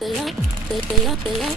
Bella, bella, bella.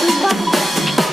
Bye.